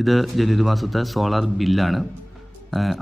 ഇത് ജനുവരി മാസത്തെ സോളാർ ബില്ലാണ്.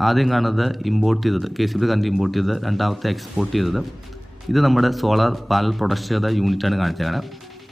ആദ്യം കാണുന്നത് ഇമ്പോർട്ട് ചെയ്തത് K C B current import ചെയ്തത് രണ്ടാമത്തെ എക്സ്പോർട്ട് ചെയ്തത്. ഇത് നമ്മുടെ സോളാർ പാനൽ പ്രൊഡക്ഷൻ ചെയ്ത യൂണിറ്റാണ് കാണിച്ചത്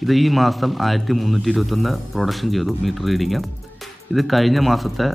ഇത് ഈ മാസം ആയിരത്തി മുന്നൂറ്റി ഇരുപത്തൊന്ന് പ്രൊഡക്ഷൻ ചെയ്തു മീറ്റർ റീഡിങ് ഇത് കഴിഞ്ഞ മാസത്തെ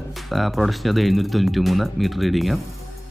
പ്രൊഡക്ഷൻ ചെയ്ത എഴുന്നൂറ്റി തൊണ്ണൂറ്റി മൂന്ന് മീറ്റർ റീഡിങ്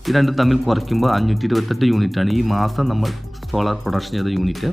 ഇത് രണ്ടും തമ്മിൽ കുറയ്ക്കുമ്പോൾ അഞ്ഞൂറ്റി ഇരുപത്തെട്ട് യൂണിറ്റാണ് ഈ മാസം നമ്മൾ സോളാർ പ്രൊഡക്ഷൻ ചെയ്ത യൂണിറ്റ്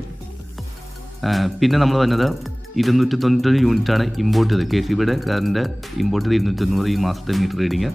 പിന്നെ നമ്മൾ വന്നത് ഇരുന്നൂറ്റി തൊണ്ണൂറ്റൊരു യൂണിറ്റാണ് ഇമ്പോർട്ട് ചെയ്തത്. കെ സി ബിയുടെ കറണ്ട് ഇമ്പോർട്ട് ചെയ്ത് ഇരുന്നൂറ്റി തൊണ്ണൂറ് ഈ മാസത്തെ മീറ്റർ റീഡിങ്.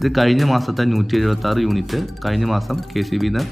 ഇത് കഴിഞ്ഞ മാസത്തെ നൂറ്റി എഴുപത്താറ് യൂണിറ്റ്. കഴിഞ്ഞ മാസം കെ സി ബിന്ന്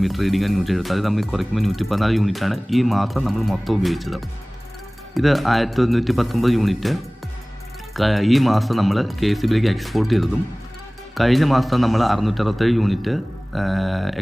മീറ്റർ റീഡിങ് നൂറ്റി എഴുപത്താറ് നമ്മൾ കുറയ്ക്കുമ്പോൾ നൂറ്റി പതിനാല് യൂണിറ്റാണ് ഈ മാസം നമ്മൾ മൊത്തം ഉപയോഗിച്ചത്. ഇത് ആയിരത്തി ഒരുന്നൂറ്റി പത്തൊമ്പത് യൂണിറ്റ് ഈ മാസം നമ്മൾ കെ സി ബിയിലേക്ക് എക്സ്പോർട്ട് ചെയ്തതും കഴിഞ്ഞ മാസം നമ്മൾ അറുന്നൂറ്ററുപത്തേഴ് യൂണിറ്റ്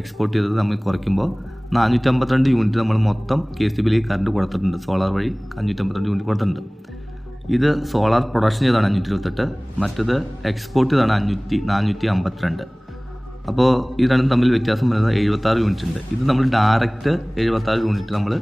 എക്സ്പോർട്ട് ചെയ്തത് നമ്മൾ കുറയ്ക്കുമ്പോൾ നാനൂറ്റമ്പത്തിരണ്ട് യൂണിറ്റ് നമ്മൾ മൊത്തം കെ സി ബിയിലേക്ക് കറണ്ട് കൊടുത്തിട്ടുണ്ട്. സോളാർ വഴി അഞ്ഞൂറ്റമ്പത്തിരണ്ട് യൂണിറ്റ് കൊടുത്തിട്ടുണ്ട്. ഇത് സോളാർ പ്രൊഡക്ഷൻ ചെയ്താണ് അഞ്ഞൂറ്റി ഇരുപത്തെട്ട് മറ്റത് എക്സ്പോർട്ട് ചെയ്താണ് അഞ്ഞൂറ്റി നാനൂറ്റി അമ്പത്തിരണ്ട് അപ്പോൾ ഇത് രണ്ടും തമ്മിൽ വ്യത്യാസം വരുന്നത് എഴുപത്താറ് യൂണിറ്റ് ഉണ്ട്. ഇത് നമ്മൾ ഡയറക്റ്റ് എഴുപത്താറ് യൂണിറ്റ് നമ്മൾ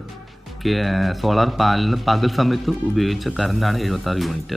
സോളാർ പാനലിന് പകൽ സമയത്ത് ഉപയോഗിച്ച കറണ്ടാണ് എഴുപത്താറ് യൂണിറ്റ്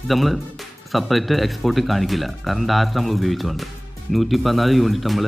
ഇത് നമ്മൾ സെപ്പറേറ്റ് എക്സ്പോർട്ടിൽ കാണിക്കില്ല. കാരണം ഡയറക്റ്റ് നമ്മൾ ഉപയോഗിച്ചുകൊണ്ട്. നൂറ്റി പതിനാല് യൂണിറ്റ് നമ്മൾ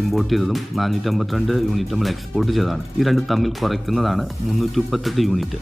ഇമ്പോർട്ട് ചെയ്തതും നാനൂറ്റി അമ്പത്തിരണ്ട് യൂണിറ്റ് നമ്മൾ എക്സ്പോർട്ട് ചെയ്തതാണ്. ഈ രണ്ട് തമ്മിൽ കുറയ്ക്കുന്നതാണ് മുന്നൂറ്റി മുപ്പത്തെട്ട് യൂണിറ്റ്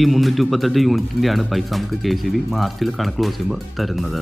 ഈ മുന്നൂറ്റി മുപ്പത്തെട്ട് യൂണിറ്റിന്റെയാണ് പൈസ നമുക്ക് കെ സി ബി മാർച്ചിൽ കണക്ക് ക്ലോസ് ചെയ്യുമ്പോൾ തരുന്നത്.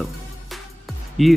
ഈ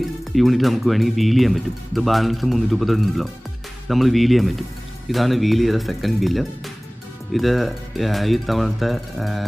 യൂണിറ്റ് നമുക്ക് വേണമെങ്കിൽ വീൽ ചെയ്യാൻ പറ്റും. ഇത് ബാലൻസ് മുന്നൂറ്റി മുപ്പത്തെട്ട് ഉണ്ടല്ലോ നമ്മൾ വീൽ ചെയ്യാൻ പറ്റും. ഇതാണ് വീൽ ചെയ്ത സെക്കൻഡ് ബില്ല് ഇത് ഈ തവണത്തെ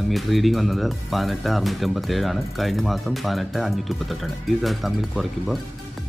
മീറ്റർ റീഡിംഗ് വന്നത് പതിനെട്ട് അറുന്നൂറ്റി അമ്പത്തേഴാണ് കഴിഞ്ഞ മാസം പതിനെട്ട് അഞ്ഞൂറ്റി മുപ്പത്തെട്ടാണ് ഇത് തമ്മിൽ കുറയ്ക്കുമ്പോൾ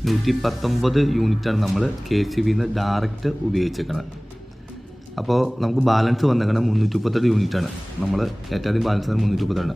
നൂറ്റി പത്തൊമ്പത് യൂണിറ്റാണ് നമ്മൾ കെ സി ബിന്ന് ഡയറക്റ്റ് ഉപയോഗിച്ചേക്കുന്നത് അപ്പോൾ നമുക്ക് ബാലൻസ് വന്നേക്കണം മുന്നൂറ്റി മുപ്പത്തെട്ട് യൂണിറ്റാണ്. നമ്മൾ ഏറ്റവും ബാലൻസ് മുന്നൂറ്റി മുപ്പത്തെട്ടാണ്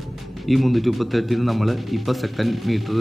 ഈ മുന്നൂറ്റി മുപ്പത്തെട്ടിന് നമ്മൾ ഇപ്പോൾ സെക്കൻഡ് മീറ്റർ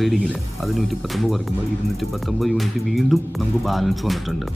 റീഡിങ്ങിൽ അത് നൂറ്റി പത്തൊമ്പത് കുറയ്ക്കുമ്പോൾ ഇരുന്നൂറ്റി പത്തൊമ്പത് യൂണിറ്റ് വീണ്ടും നമുക്ക് ബാലൻസ് വന്നിട്ടുണ്ട്.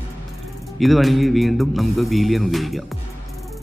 ഇത് വേണമെങ്കിൽ വീണ്ടും നമുക്ക് വീലിയൻ ഉപയോഗിക്കാം.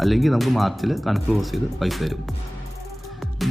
അല്ലെങ്കിൽ നമുക്ക് മാർച്ചിൽ കണക്ക് ക്ലോസ് ചെയ്ത് പൈസ തരും.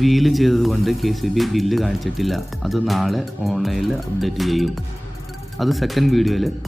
വീൽ ചെയ്തതുകൊണ്ട് കെ സി ബി ബില്ല് കാണിച്ചിട്ടില്ല. അത് നാളെ ഓൺലൈനിൽ അപ്ഡേറ്റ് ചെയ്യും. അത് സെക്കൻഡ് വീഡിയോയിൽ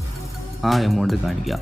ആ എമൗണ്ട് കാണിക്കാം.